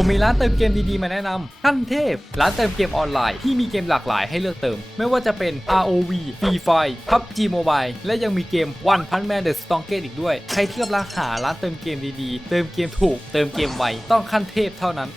ผมมีร้านเติมเกมดีๆ มาแนะนำขั้นเทพ ร้านเติมเกมออนไลน์ที่มีเกมหลากหลายให้เลือกเติม ไม่ว่าจะเป็น ROV Free Fire PUBG Mobile และยังมีเกม One Punch Man The Strongest อีกด้วย ใครที่กำลังหาร้านเติมเกมดีๆ เติมเกมถูก เติมเกมไว ต้องขั้นเทพเท่านั้น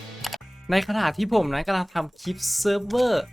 ในขณะที่ผมนั้นกำลังทำคลิปเซิร์ฟเวอร์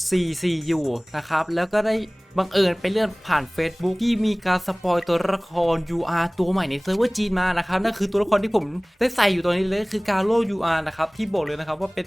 644อยู่นะครับ แล้วก็ได้ บังเอิญไปเลื่อนผ่าน Facebook ที่มีการสปอยตัวละคร UR ตัวใหม่ในเซิร์ฟเวอร์จีนมานะครับนั่นคือตัวละครที่ผมได้ใส่อยู่ตอนนี้เลยคือกาโล UR นะครับที่บอกเลยนะครับว่าเป็น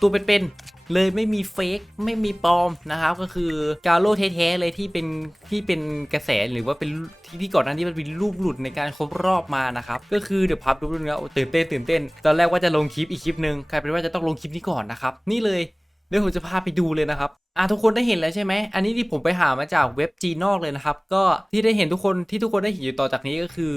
ตัวเป็นๆเลยไม่มีเฟกไม่มีปลอมนะครับก็คือกาโลแท้ๆเลยที่เป็นที่เป็นกระแสหรือว่าเป็นที่ที่ก่อนหน้านี้มันเป็นรูปหลุดในการครบรอบมานะครับก็คือเดี๋ยวพับดูดูแล้วตื่นเต้นตื่นเต้นตอนแรกว่าจะลงคลิปอีกคลิปหนึ่งกลายเป็นว่าจะต้องลงคลิปนี้ก่อนนะครับนี่เลย เดี๋ยวผมจะพาไปดูเลยนะครับอะทุกคนได้เห็นแล้วใช่ไหม อันนี้ที่ผมไปหามาจากเว็บจีนนอกเลยนะครับ ก็ที่ได้เห็นทุกคนที่ทุกคนได้เห็นอยู่ต่อจากนี้ก็คือ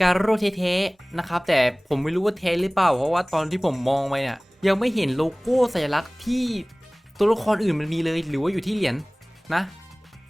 การโรเทๆนะครับ แต่ผมไม่รู้ว่าเทหรือเปล่า เพราะว่าตอนที่ผมมองไปเนี่ยยังไม่เห็นโลโก้สัญลักษณ์ที่ตัวละครอื่นมันมีเลย หรือว่าอยู่ที่เหรียญนะ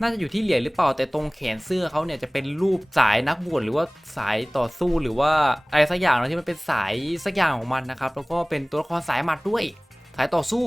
น่าจะอยู่ที่เหรียญหรือเปล่าแต่ตรงแขนเสื้อเขาเนี่ยจะเป็นรูปสายนักบวชหรือว่าสายต่อสู้หรือว่าอะไรสักอย่างนะที่มันเป็นสายสักอย่างของมันนะครับแล้วก็เป็นตัวละครสายหมัดด้วย สายต่อสู้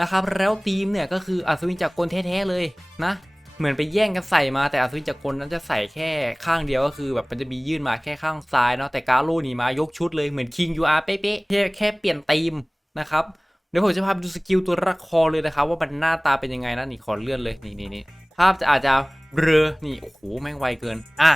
นะครับแล้วทีมเนี่ยก็คืออัศวินจากรกลแท้ๆเลยนะ เหมือนไปแย่งกันใส่มาแต่อัศวินจากรกลนั้นจะใส่แค่ข้างเดียวก็คือแบบมันจะมียื่นมาแค่ข้างซ้ายเนาะแต่กาโลนี่มายกชุดเลยเหมือนคิงยูอาร์เป๊ะๆแค่แค่เปลี่ยนทีมนะครับเดี๋ยวผมจะพาไปดูสกิลตัวละครเลยนะครับว่ามันหน้าตาเป็นยังไงนะนี่ขอเลื่อนเลยนี่นี่นี่ภาพจะอาจจะเบลอนี่โอ้โหแม่งไวเกินอะ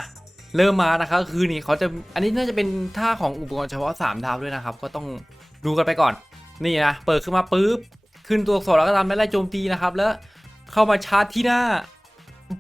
เริ่มมานะครับคือนี่เขาจะอันนี้น่าจะเป็นท่าของอุปกรณ์เฉพาะ 3 ดาวด้วยนะครับ ก็ต้องดูกันไปก่อน นี่นะ เปิดขึ้นมาปุ๊บ ขึ้นตัวอักษรแล้วก็ทำให้ไล่โจมตีนะครับ แล้วเข้ามาชาร์จที่หน้า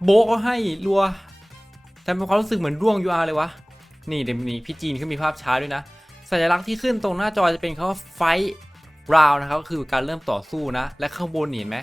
โบกเขาให้รัวทำเป็นความรู้สึกเหมือนร่วง UR เลยวะ นี่เดี๋ยวนี้พี่จีนเขามีภาพช้าด้วยนะ สัญลักษณ์ที่ขึ้นตรงหน้าจอจะเป็นคำว่าไฟราวนะครับก็คือการเริ่มต่อสู้นะ และข้างบนเห็นไหม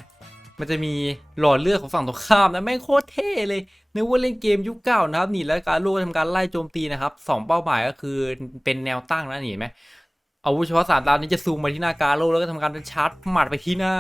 มันจะมีหลอดเลือดของฝั่งตรงข้ามนะแม่งโคตรเท่เลยนึกว่าเล่นเกมยุคเก่านะครับนี่แล้วการลูกทำการไล่โจมตีนะครับสองเป้าหมายก็คือเป็นแนวตั้งนะนี่เห็นไหม อาวุธเฉพาะสามดาวนี้จะซูมมาที่หน้ากาโลแล้วก็ทำการชาร์จหมัดไปที่หน้า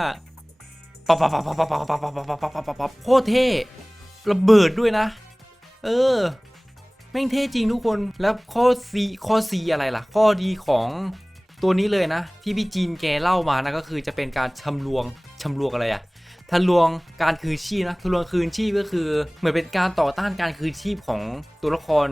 ปั๊บปั๊บปั๊บปั๊บปั๊บปั๊บปั๊บปั๊บปั๊บปั๊บปั๊บปับโคตรเท่ระเบิดด้วยนะ เออแม่งเท่จริงทุกคนแล้วข้อซีข้อซีอะไรล่ะ ข้อดีของตัวนี้เลยนะ ที่พี่จีนแกเล่ามานะก็คือจะเป็นการชำรวงชำรวงอะไรอะทะลวงการคืนชีพนะทะลวงคืนชีพก็คือ เหมือนเป็นการต่อต้านการคืนชีพของตัวละคร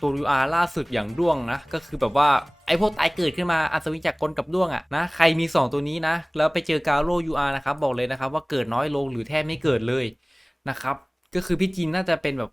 ตัว UR ล่าสุดอย่างด้วงนะ ก็คือแบบว่าไอพวกตายเกิดขึ้นมาอัศวินจากกลกับด้วงอะนะใครมี 2 ตัวนี้นะ แล้วไปเจอกาโร่ UR นะครับบอกเลยนะครับว่าเกิดน้อยลงหรือแทบไม่เกิดเลยนะครับก็คือพี่จีนน่าจะเป็นแบบ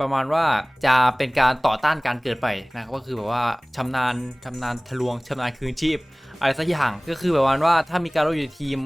ประมาณว่าจะเป็นการต่อต้านการเกิดไปนะครับก็คือแบบว่าชำนาญชำนาญทะลวงชำนาญคืนชีพ อะไรสักอย่างก็คือแบบว่าถ้ามีการโร่อยู่ทีม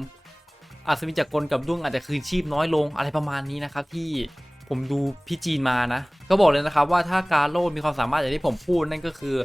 อัศวินจากกลกับด้วงอาจจะคืนชีพน้อยลงอะไรประมาณนี้นะครับที่ผมดูพี่จีนมานะ ก็บอกเลยนะครับว่าถ้าการโลมีความสามารถอย่างที่ผมพูดนั่นก็คือ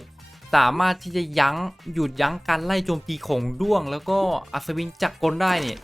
สามารถที่จะยั้งหยุดยั้งการไล่โจมตีของด้วง แล้วก็อัศวินจักรกลได้เนี่ย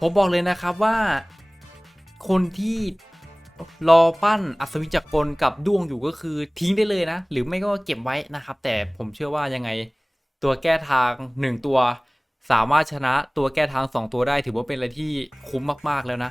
ผมบอกเลยนะครับว่าคนที่รอปั้นอัศวินจักรกลกับด้วงอยู่ก็คือทิ้งได้เลยนะ หรือไม่ก็เก็บไว้นะครับ แต่ผมเชื่อว่ายังไงตัวแก้ทางหนึ่งตัว สามารถชนะตัวแก้ทางสองตัวได้ ถือว่าเป็นอะไรที่คุ้มมากๆแล้วนะ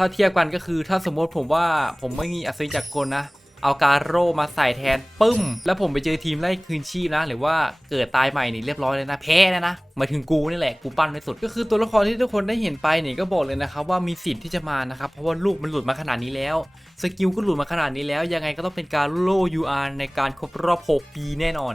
ถ้าเทียบกันก็คือถ้าสมมติผมว่าผมไม่มีอัศวินจักรกลนะ เอาการโร่มาใส่แทนปึ้ม แล้วผมไปเจอทีมไล่คืนชีพนะ หรือว่าเกิดตายใหม่นี่เรียบร้อยเลยนะแพ้แล้วนะมาถึงกูนี่แหละกูปั้นไม่สุด ก็คือตัวละครที่ทุกคนได้เห็นไปนี่ก็บอกเลยนะครับว่ามีสิทธิ์ที่จะมานะครับเพราะว่าลูกมันหลุดมาขนาดนี้แล้วสกิลก็หลุดมาขนาดนี้แล้ว ยังไงก็ต้องเป็นการโล่ UR ในการครบรอบ6ปีแน่นอน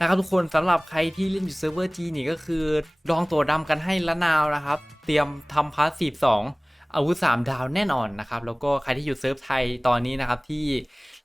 นะครับทุกคนสำหรับใครที่เล่นอยู่เซิร์ฟเวอร์จีนี่ก็คือดองตัวดำกันให้ละนาวนะครับ เตรียมทำพาร์ทสีสอง อาวุธ 3 ดาวแน่นอนนะครับ แล้วก็ใครที่อยู่เซิร์ฟไทยตอนนี้นะครับที่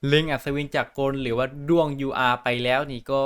เล็งอัศวินจากกลหรือว่าด้วง UR ไปแล้วนี่ก็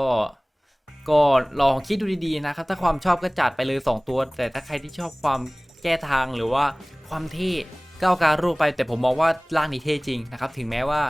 ก็ลองคิดดูดีๆนะครับ ถ้าความชอบก็จัดไปเลย 2 ตัว แต่ถ้าใครที่ชอบความแก้ทางหรือว่าความเท่ก็เอาการรูปไป แต่ผมมองว่าร่างนี้เท่จริงนะครับ ถึงแม้ว่า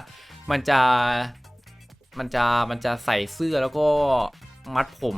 มันจะมันจะมันจะใส่เสื้อแล้วก็มัดผม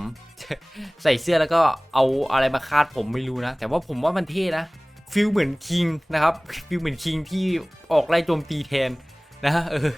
ใส่เสื้อแล้วก็เอาอะไรมาคาดผมไม่รู้นะ แต่ว่าผมว่ามันเท่นะ ฟิลเหมือนคิงนะครับฟิลเหมือนคิงที่ออกไล่โจมตีแทนนะเออ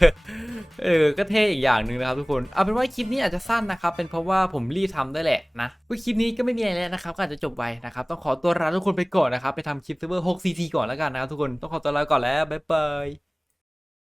เออก็เท่อีกอย่างหนึ่งนะครับทุกคนเอาเป็นว่าคลิปนี้อาจจะสั้นนะครับ เป็นเพราะว่าผมรีบทำด้วยแหละนะคลิปนี้ก็ไม่มีอะไรแล้วนะครับก็อาจจะจบไปนะครับต้องขอตัวลาทุกคนไปก่อนนะครับไปทำคลิปเซิร์ฟเวอร์ 6 cc ก่อนแล้วกันนะครับทุกคนต้องขอตัวลาก่อนแล้วบ๊ายบาย